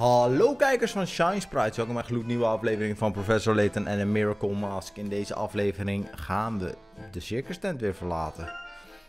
Hallo kijkers van Shine Sprites, welkom bij een gloednieuwe aflevering van Professor Layton en een Miracle Mask. In deze aflevering gaan we de circus tent weer verlaten.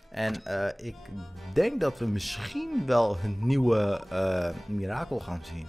En uh, ik denk dat we misschien wel een nieuwe uh, mirakel gaan zien.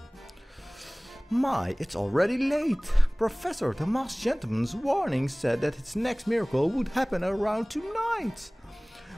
My, it's already late. Professor, the masked gentleman's warning said that its next miracle would happen around tonight.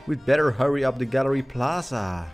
We'd better hurry up the gallery plaza.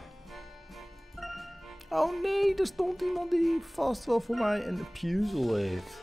Oh nee, er stond iemand die vast wel voor mij een puzzel heeft.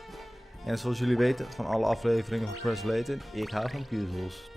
En zoals jullie weten van alle afleveringen van Press Laten, ik hou van puzzels.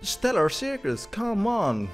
Stellar Circus, come on!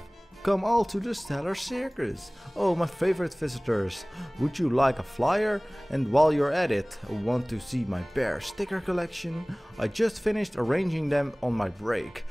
Come all to the Stellar Circus. Oh, my favorite visitors. Would you like a flyer? And while you're at it, want to see my bear sticker collection? I just finished arranging them on my break.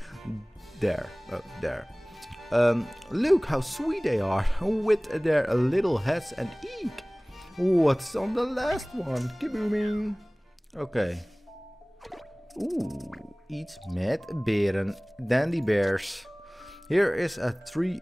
There, oh, there. Um, look how sweet they are, with their little heads and eek. What's on the last one? Okay. Oeh, iets met beren. Dandy bears. Here is a three,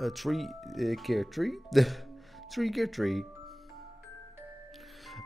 a three uh, keer tree. three tree.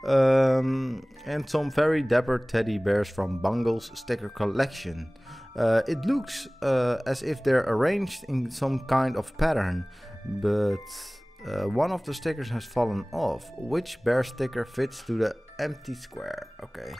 Um, and some very dapper teddy bears from Bungle's sticker collection. Uh, it looks uh, as if they're arranged in some kind of pattern, but uh, one of the stickers has fallen off. Which bear sticker fits to the empty square? Okay.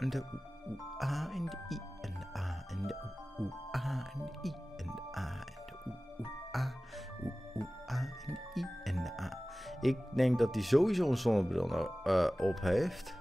And the ooh, ah and the e and the ah and the ooh, ah and the e and the ah Ik denk dat hij sowieso een zonnebril nou, uh, op heeft.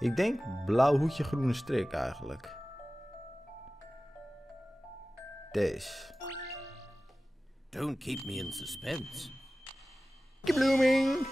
Ik denk blauw hoedje, groene strik eigenlijk. Deze. Don't keep me in suspense. blooming.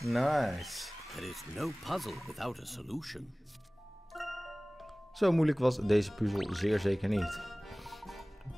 Nice. There is no puzzle without a solution. Zo moeilijk was deze puzzel zeer zeker niet.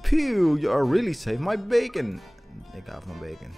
Pew, you are really saving my bacon. Ik hou van bacon.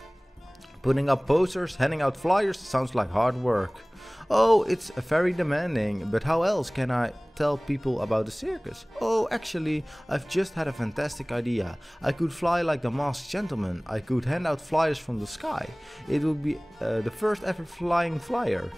Putting up posters, handing out flyers sounds like hard work. Oh, it's very demanding, but how else can I tell people about the circus? Oh, actually, I've just had a fantastic idea. I could fly like the masked gentleman. I could hand out flyers from the sky. It would be uh, the first ever flying flyer.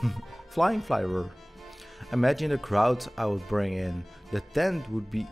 flying flyer. Imagine the crowds I would bring in. The tent would be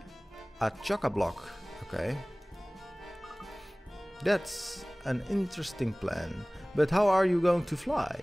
a chock-a-block. Okay. That's an interesting plan. But how are you going to fly?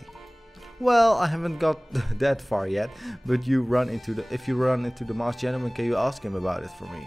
Well, I haven't got that far yet, but you run into the if you run into the masked gentleman, can you ask him about it for me?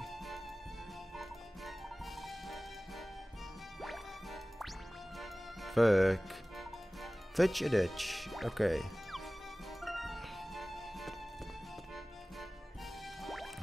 Fuck. Fetch a ditch. Okay.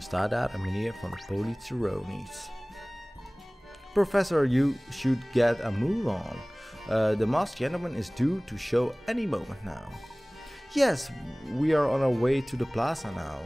Staat daar een meneer van politie Professor, you should get a move on. Uh, the masked gentleman is due to show any moment now. Yes, we are on our way to the plaza now.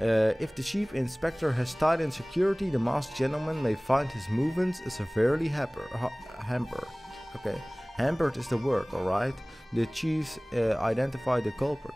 Uh, if the chief inspector has tightened security, the masked gentleman may find his movements severely hamper, ha hampered. Okay, hampered is the word, alright? The chiefs uh, identify the culprit.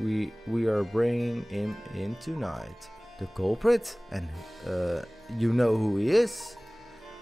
We we are bringing him in tonight. The culprit? And uh, you know who he is?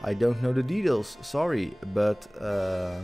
I don't know the details, sorry, but uh,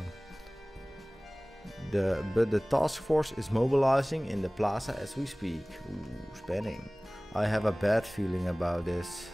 the but the task force is mobilizing in the plaza as we speak. Oeh, spanning. I have a bad feeling about this.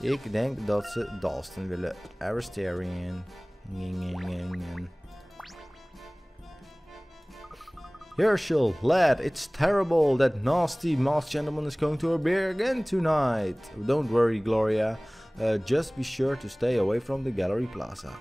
Ik denk dat ze Dalston willen arresteren. Hershel, lad, it's terrible. That nasty masked gentleman is going to a beer again tonight. Don't worry, Gloria. Uh, just be sure to stay away from the gallery plaza.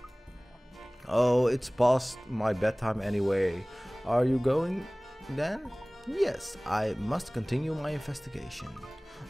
Oh, it's past my bedtime anyway. Are you going then? Yes, I must continue my investigation.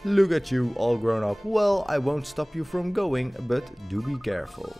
Look at you, all grown up. Well, I won't stop you from going, but do be careful.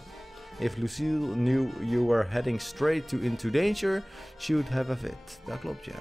If Lucille knew you were heading straight to into danger, she would have a fit. Dat klopt, ja.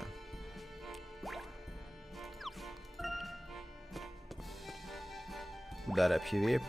Daar heb je weer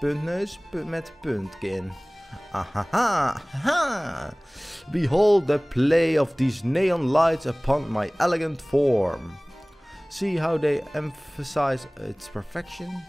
puntneus met puntkin. Ahaha! ha! Behold the play of these neon lights upon my elegant form. See how they emphasize its perfection?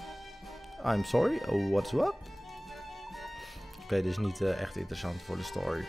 I'm sorry, what's what? Dit is niet uh, echt interessant voor de story.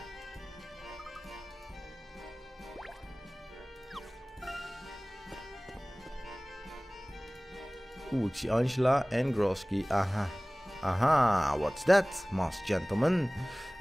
Oeh, ik zie Angela en Grosky. Aha. Aha, what's that, masked gentleman?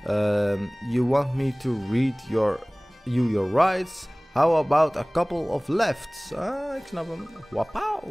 Um, you want me to read your, you your rights? How about a couple of lefts? Ah, ik snap hem. Wapow.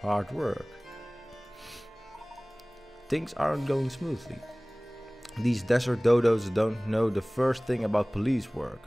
Hard work. Things aren't going smoothly. These desert dodos don't know the first thing about police work.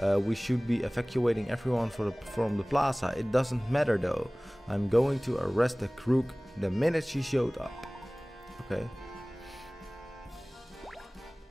Uh, we should be evacuating everyone the, from the plaza. It doesn't matter though. I'm going to arrest the crook the minute she showed up. Okay.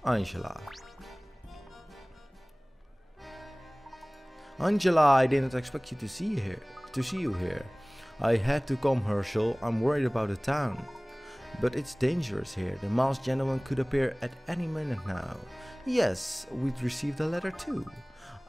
Angela. Angela, I didn't expect you to see here. To see you here. I had to come, Hershel. I'm worried about the town. But it's dangerous here. The masked gentleman could appear at any minute now. Yes, we'd received a letter too.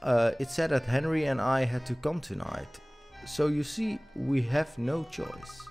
Uh, it said that Henry and I had to come tonight. So you see, we have no choice.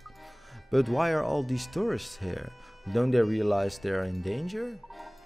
But why are all these tourists here? Don't they realize they are in danger?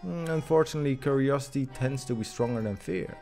Mm, unfortunately, curiosity tends to be stronger than fear.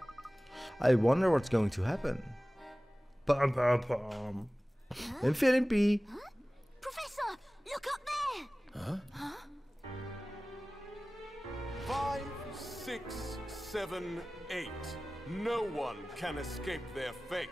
I wonder what's going to happen. Bum bum bum. And feeling P. Huh? Professor, look up there! Huh? Huh? Five, six, seven, eight. No one can escape their fate.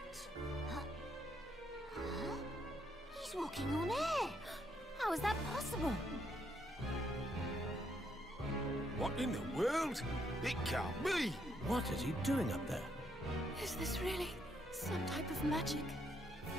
He's walking on air. How is that possible? What in the world? It can't be! What is he doing up there? Is this really some type of magic?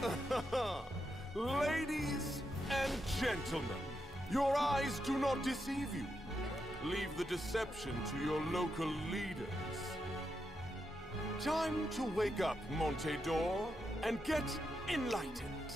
Ladies and gentlemen, your eyes do not deceive you. Leave the deception to your local leaders. Time to wake up, Monte d'Or, and get enlightened.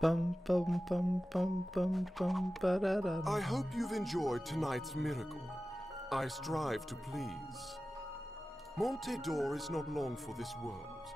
Bum bum bum bum bum bum. I hope you've enjoyed tonight's miracle. I strive to please. Monte d'Or is not long for this world.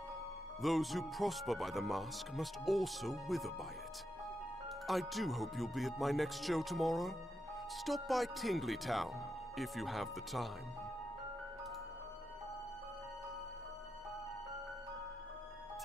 Those who prosper by the mask must also wither by it. I do hope you'll be at my next show tomorrow. Stop by Tingley Town if you have the time.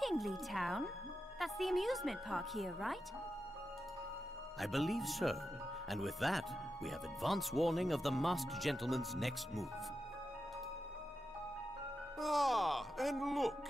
Tingley Town? That's the amusement park here, right? I believe so. And with that, we have advance warning of the masked gentleman's next move. Ah, and look!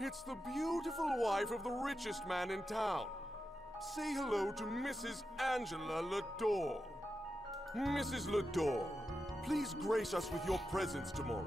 It's the beautiful wife of the richest man in town. Say hello to Mrs. Angela Ledore. Mrs. Ledore, please grace us with your presence tomorrow.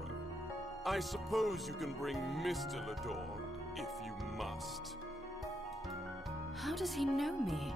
I suppose you can bring Mr. Ledore, if you must. How does he know me?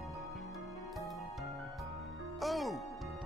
Oh,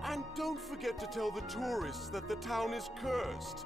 and don't forget to tell the tourists that the town is cursed.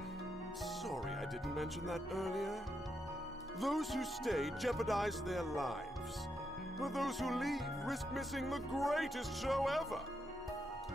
Sorry I didn't mention that earlier. Those who stay jeopardize their lives. But those who leave risk missing the greatest show ever.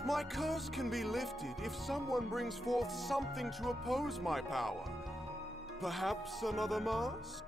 My curse can be lifted if someone brings forth something to oppose my power. Perhaps another mask?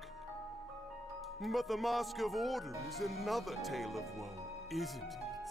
But the Mask of Order is another tale of woe, isn't it?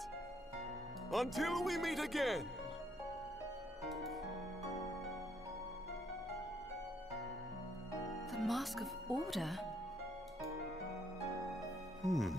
Until we meet again! The Mask of Order? Hmm.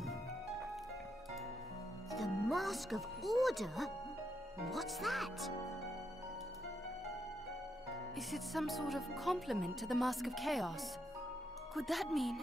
The Mask of Order? What's that? Is it some sort of compliment to the Mask of Chaos? Could that mean?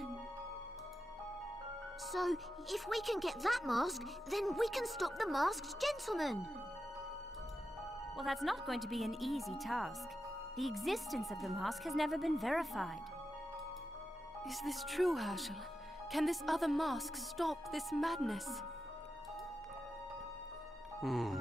So, if we can get that mask, then we can stop the masked gentleman. Well, that's not going to be an easy task. The existence of the mask has never been verified. Is this true, Hershel? Can this other mask stop this madness? Hmm.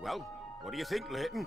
Well, what do you think, Layton?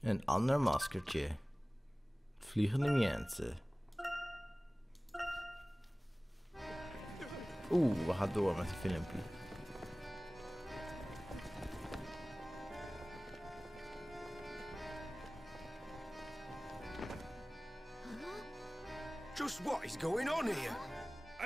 Een ander maskertje. Vliegende mensen. Oeh, we gaan door met het filmpje. Just what is going on here?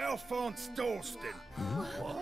Alphonse Dalston. What?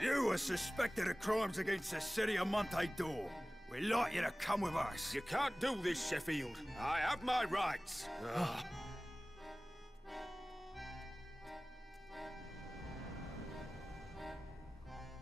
You are suspected of crimes against the city of Monte d'Or. We'd like you to come with us. You can't do this, Sheffield. I have my rights. Ah.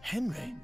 Henry?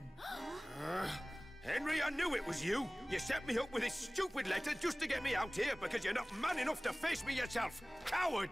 Henry, I knew it was you. You set me up with this stupid letter just to get me out here because you're not man enough to face me yourself. Coward!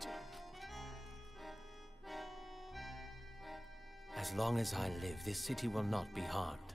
As long as I live, this city will not be harmed.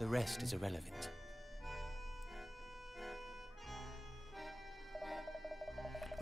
The rest is irrelevant.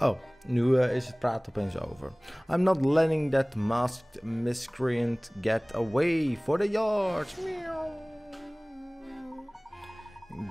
Oh, nu eh, is het opeens over. I'm not letting that masked miscreant get away for the yards.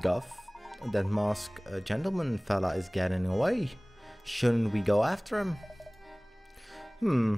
Guff, that masked uh, gentleman fella is getting away. Shouldn't we go after him? Hmm,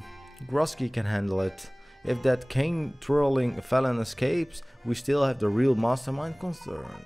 Grosky can handle it. If that cane twirling felon escapes, we still have the real mastermind concerned.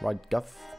Right, Guff?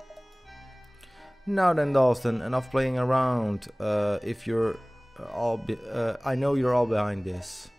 Now then, Dalston, enough playing around. Uh, if you're uh, all, uh, I know you're all behind this.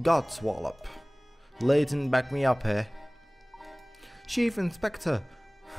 God, Swallop. Layton, back me up, eh? Chief Inspector.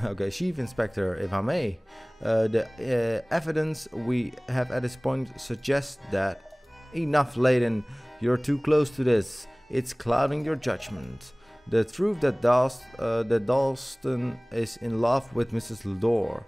Okay, Chief Inspector, if I may. Uh, the uh, evidence we have at this point suggests that enough, Layton. You're too close to this. It's clouding your judgment. The truth that, Dals uh, that Dalston is in love with Mrs. Ledore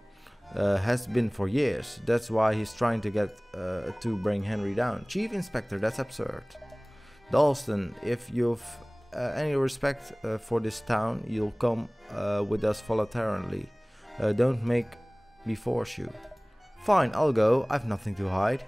uh, has been for years. That's why he's trying to get uh, to bring Henry down. Chief Inspector, that's absurd. Dalston, if you've uh, any respect uh, for this town, you'll come uh, with us voluntarily. Uh, don't make me force you. Fine, I'll go. I've nothing to hide.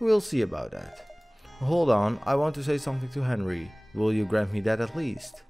We'll see about that. Hold on, I want to say something to Henry. Will you grant me that at least?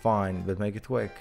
Fine, but make it quick.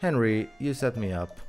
Henry, you set me up.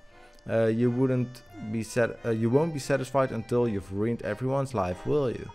Uh, you wouldn't be sat. Uh, you won't be satisfied until you've ruined everyone's life, will you?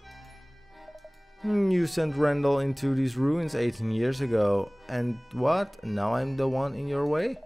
Hmm, you sent Randall into these ruins 18 years ago, and what? Now I'm the one in your way?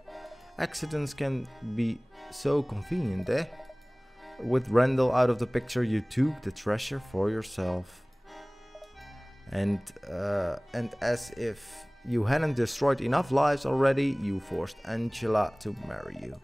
Accidents can be so convenient, eh? With Randall out of the picture, you took the treasure for yourself. And uh, and as if you hadn't destroyed enough lives already, you forced Angela to marry you.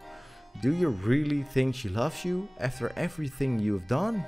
Do you really think she loves you after everything you've done?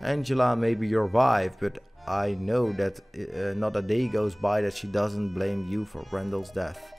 Angela may be your wife, but I know that uh, not a day goes by that she doesn't blame you for Randall's death.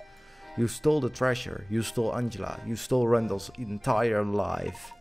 You stole the treasure, you stole Angela, you stole Randall's entire life.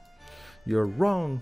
You're wrong.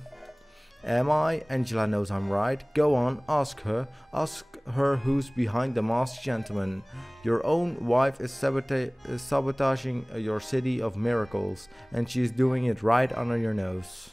Am I? Angela knows I'm right. Go on, ask her. Ask her who's behind the masked gentleman. Your own wife is sabota- sabotaging uh, your city of miracles, and she's doing it right under your nose.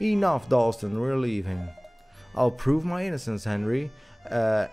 Enough, Dalston, we're leaving. I'll prove my innocence, Henry, uh,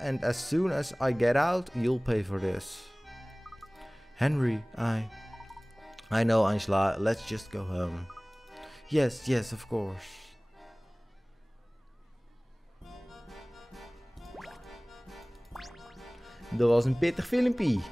and as soon as I get out, you'll pay for this. Henry, I. I know, Angela, let's just go home. Yes, yes, of course. Dat was een.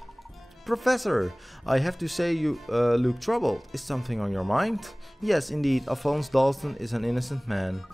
Professor, I have to say you uh, look troubled. Is something on your mind? Yes, indeed, Alphonse Dalston is an innocent man.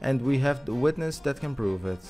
And we have the witness that can prove it.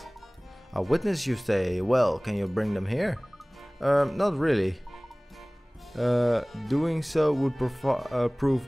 A witness, you say? Well, can you bring them here? Um, not really. Uh, doing so would uh, prove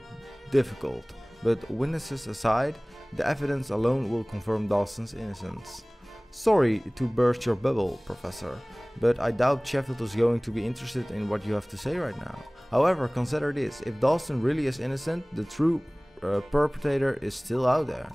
difficult, but witnesses aside, the evidence alone will confirm Dalston's innocence. Sorry to burst your bubble, Professor, but I doubt Sheffield is going to be interested in what you have to say right now. However, consider this, if Dalston really is innocent, the true uh, perpetrator is still out there.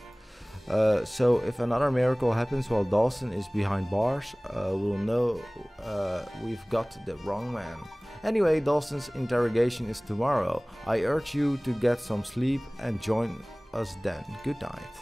Uh, so if another miracle happens while Dalston is behind bars, uh, we'll know uh, we've got the wrong man. Anyway, Dalston's interrogation is tomorrow. I urge you to get some sleep and join us then. Good night.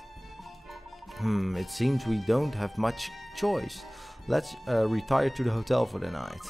Hmm, it seems we don't have much choice. Let's uh, retire to the hotel for the night.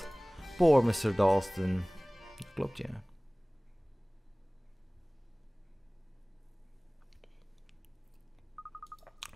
Poor Mr. Dalston. Klopt ja.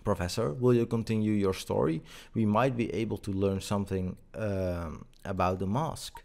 Professor, will you continue your story? We might be able to learn something um, about the mask.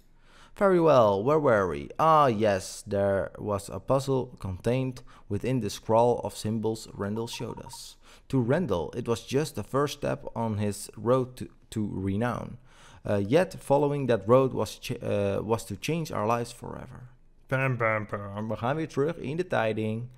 Very well, where were we? Ah, yes, there was a puzzle contained within the scroll of symbols Randall showed us. To Randall, it was just the first step on his road to, to renown. Uh, yet, following that road was, uh, was to change our lives forever. Bam, bam, bam. We gaan weer terug in de tijding.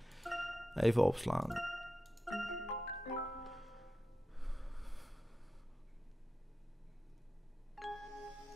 Even opslaan.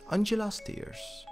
Angela's Tears.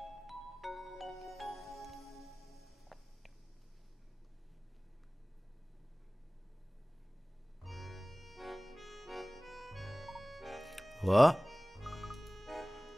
What?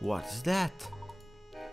What is that?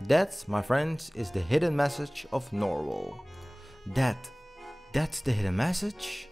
That, my friends, is the hidden message of Norwal. That, that's the hidden message?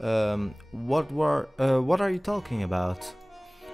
Um, what were, uh, what are you talking about?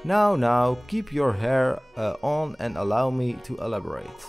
Now, now, keep your hair uh, on and allow me to elaborate.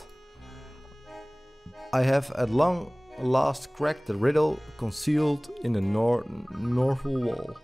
I have at long last cracked the riddle concealed in the nor Norval wall.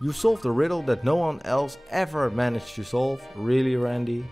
You solved a riddle that no one else ever managed to solve, really Randy?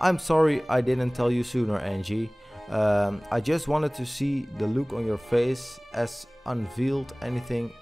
I'm sorry I didn't tell you sooner Angie. Um, I just wanted to see the look on your face as unveiled anything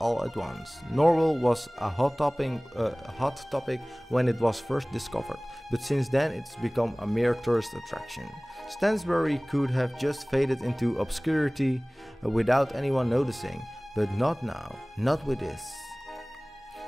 all at once. Norwal was a hot topic, uh, hot topic when it was first discovered, but since then it's become a mere tourist attraction. Stansbury could have just faded into obscurity uh, without anyone noticing, but not now, not with this.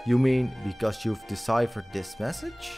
You mean because you've deciphered this message?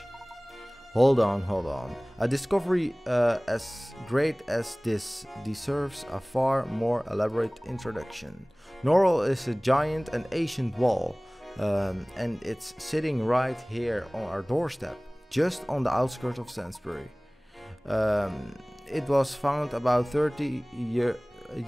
Hold on, hold on. A discovery uh, as great as this deserves a far more elaborate introduction. Norwal is a giant and ancient wall, um, and it's sitting right here on our doorstep, just on the outskirts of Stansbury. Um, it was found about 30 year,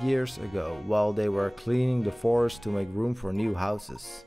years ago while they were cleaning the forest to make room for new houses.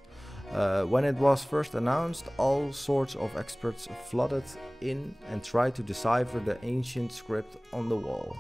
Uh, when it was first announced, all sorts of experts flooded in and tried to decipher the ancient script on the wall.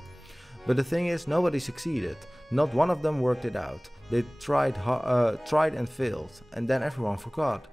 But the thing is, nobody succeeded. Not one of them worked it out. They tried, uh, tried and failed, and then everyone forgot.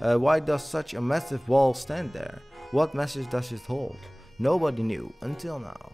Uh, why does such a massive wall stand there? What message does it hold? Nobody knew until now.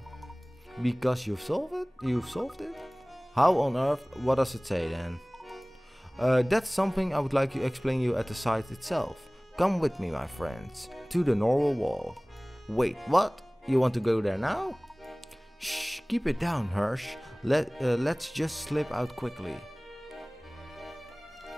Because you've solved it? You've solved it? How on earth? What does it say then? Uh, that's something I would like to explain you at the site itself. Come with me, my friends, to the Norwal wall. Wait, what? You want to go there now? Shh, keep it down, Hirsch. Let, uh, let's just slip out quickly.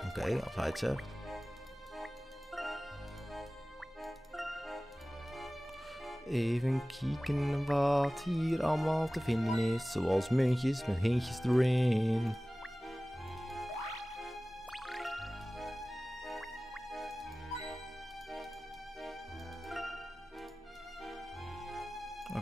Okay, hij het zegt. Even kijken wat hier allemaal te vinden is. Zoals muntjes met hintjes erin.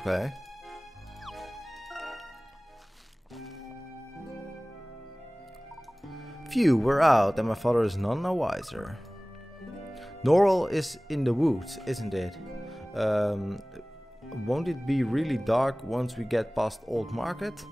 Okay. Phew, we're out and my father is none the wiser. Norwal is in the woods, isn't it? Um, won't it be really dark once we get past Old Market?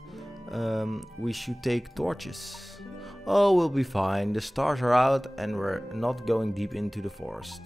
Um, we should take torches. Oh, we'll be fine. The stars are out and we're not going deep into the forest.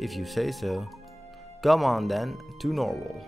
If you say so. Come on then, to Norwal.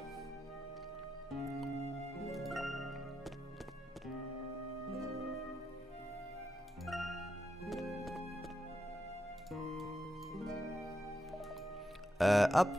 Uh, up.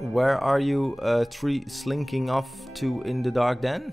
Where are you uh, three slinking off to in the dark then?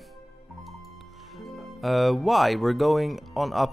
Uh, why? We're going on a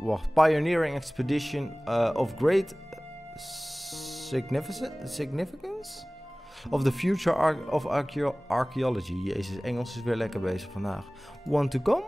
well, pioneering expedition uh, of great significance. of the future ar of archeo archaeology. Jezus, Engels is weer lekker bezig vandaag. Want to come?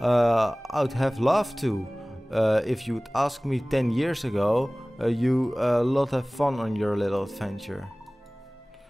Uh, I'd have loved to. Uh, if you'd asked me 10 years ago, you uh, lot have fun on your little adventure.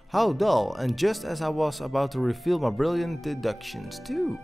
How dull, and just as I was about to reveal my brilliant deductions too.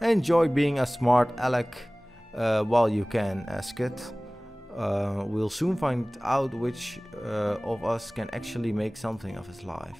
Enjoy being a smart aleck uh, while you can, Ascot. Uh, we'll soon find out which uh, of us can actually make something of his life.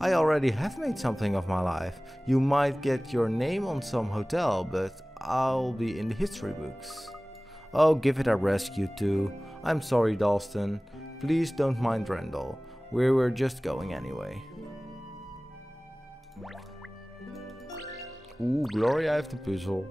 I already have made something of my life. You might get your name on some hotel, but I'll be in the history books. Oh, give it a rest, you two. I'm sorry, Dalston. Please don't mind Randall. We were just going anyway. Oeh, Gloria heeft een puzzel.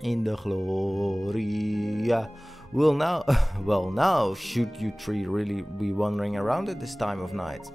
In the Gloria. Well now, well now, should you three really be wandering around at this time of night?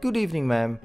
Good evening, ma'am.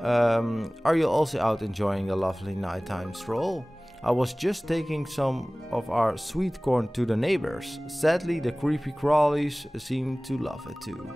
Um, are you also out enjoying a lovely nighttime stroll? I was just taking some of our sweet corn to the neighbors. Sadly, the creepy crawlies seem to love it too.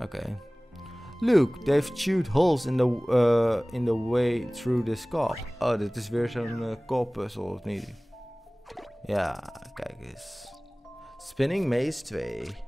Okay. Look, they've chewed holes in the, uh, in the way through this kop. Oh, dit is weer zo'n uh, koppuzzel, of niet? Ja, kijk eens. Spinning Maze 2.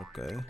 Oké.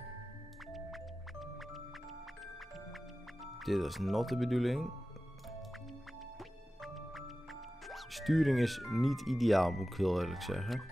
Dit is not de bedoeling. Sturing is niet ideaal, moet ik heel eerlijk zeggen.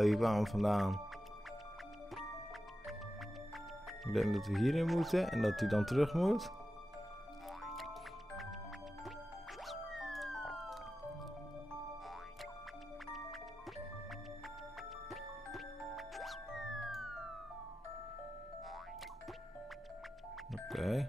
Oh, hier kwamen vandaan. Ik denk dat we hierin moeten en dat hij dan terug moet. Oké.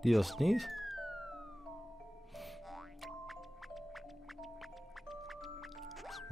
Die was het niet.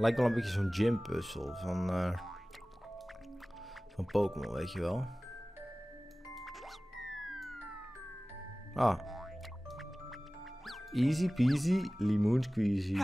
Lijkt wel een beetje zo'n gym puzzel van, eh, van Pokémon, weet je wel. Ah. Easy peasy, lemon squeezy.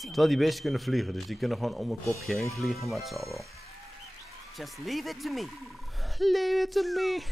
Terwijl die beesten kunnen vliegen, dus die kunnen gewoon om een kopje heen vliegen, maar het zal wel. Just leave it to me. Leave it to me.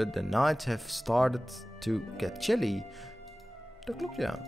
But the nights have started to get chilly. Dat klopt, ja.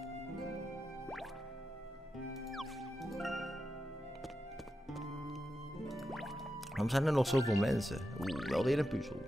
Waarom zijn er nog zoveel mensen? Oeh, wel weer een puzzel.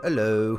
Hello,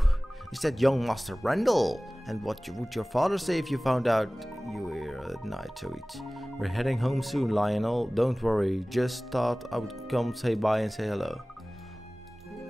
is that young Master Randall? And what would your father say if you found out you were at night to eat? We're heading home soon, Lionel. Don't worry, just thought I would come say bye and say hello.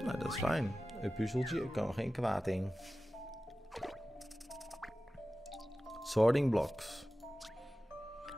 Nou, dat is fijn. Een puzzeltje, kan geen kwaad in. Sorting blocks.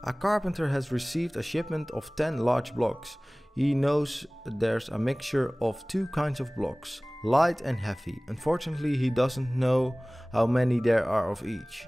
A carpenter has received a shipment of 10 large blocks. He knows there's a mixture of two kinds of blocks, light and heavy. Unfortunately, he doesn't know how many there are of each.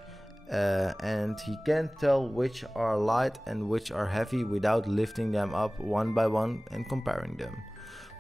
Uh, and he can't tell which are light and which are heavy without lifting them up one by one and comparing them.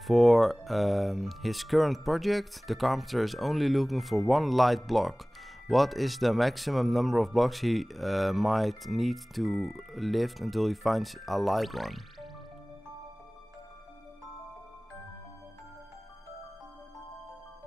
For um, his current project, the carpenter is only looking for one light block. What is the maximum number of blocks he uh, might need to lift until he finds a light one?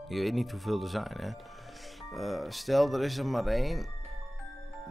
Je weet niet hoeveel er zijn, hè? Eh, stel, er is er maar één.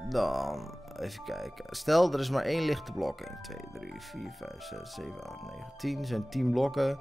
Dan, even kijken. Stel, er is maar één lichte blok. 1, 2, 3, 4, 5, 6, 7, 8, 9, 10. Er zijn 10 blokken.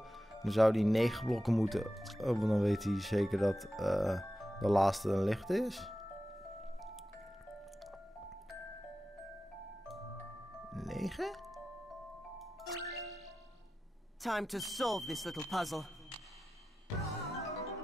Dan zou die 9 blokken moeten. Oh, want dan weet hij zeker dat eh, de laatste een licht is. 9? Time to solve this little puzzle.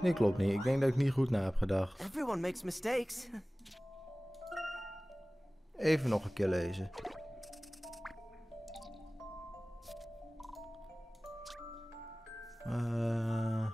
Nee, klopt niet. Ik denk dat ik niet goed na heb gedacht. Everyone makes mistakes. even nog een keer lezen. Uh,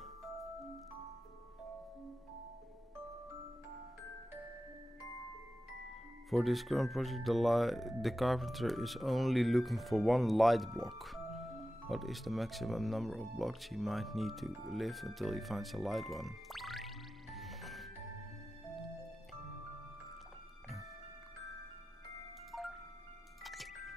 for this current project, the, the carpenter is only looking for one light block. What is the maximum number of blocks he might need to live until he finds a light one?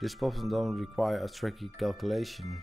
This problem doesn't require a tricky calculation,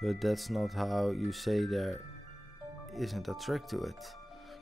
but that's not how you say there isn't a trick to it.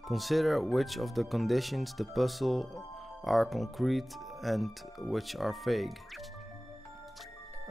Consider which of the conditions the puzzle are concrete and which are vague.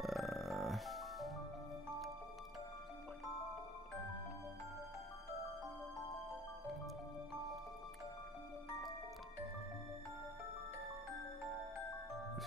Uh,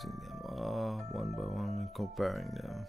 them all one by one and comparing them.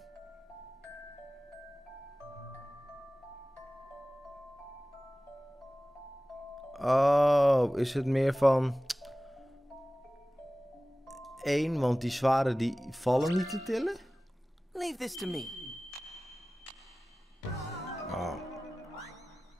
Oh, is het meer van 1, want die zware die vallen niet te tillen? Leave this to me. Oh.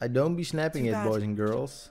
I don't be snapping it, boys and girls.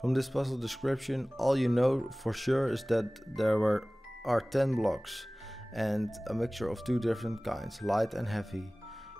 From this puzzle description, all you know for sure is that there were are 10 blocks and a mixture of two different kinds, light and heavy.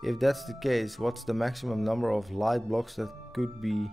If that's the case, what's the maximum number of light blocks that could be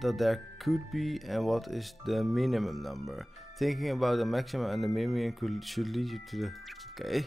that there could be and what is the minimum number? Thinking about the maximum and the minimum could, should lead you to the... Oké,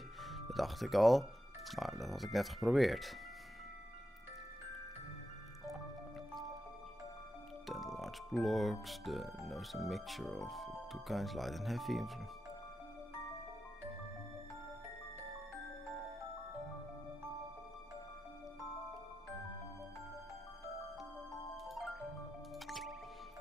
dat dacht ik al, maar dat had ik net geprobeerd. Ten large blocks, the knows the mixture of two kinds, light and heavy.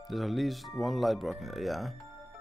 There's at least one light block in there, yeah.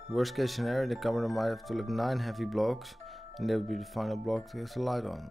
Worst case scenario, the camera might have to lift 9 heavy blocks, and they would be the final block to get the light on.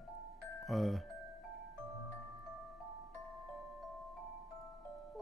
Uh,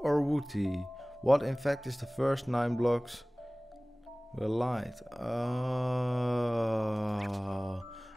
or would he? What in fact is the first 9 blocks will light? Oh.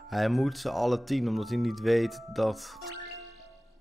Hij moet ze alle 10, omdat hij niet weet dat...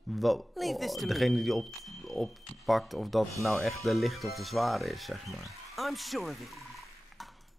Wel, me. degene die op, oppakt of dat nou echt de licht of de zware is, zeg maar. I'm sure of it.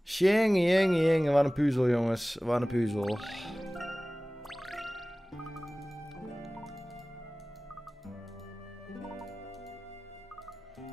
Tjinge, jinge, jinge. Wat een puzzel, jongens. Wat een puzzel.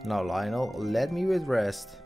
Nou, Lionel, let me with rest.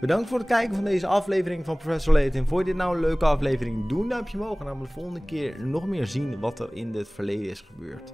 Bedankt voor het kijken van deze aflevering van Professor Layton. Vond je dit nou een leuke aflevering? Doe een duimpje omhoog en dan de volgende keer nog meer zien wat er in het verleden is gebeurd.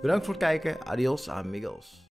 Bedankt voor het kijken. Adios, amigos.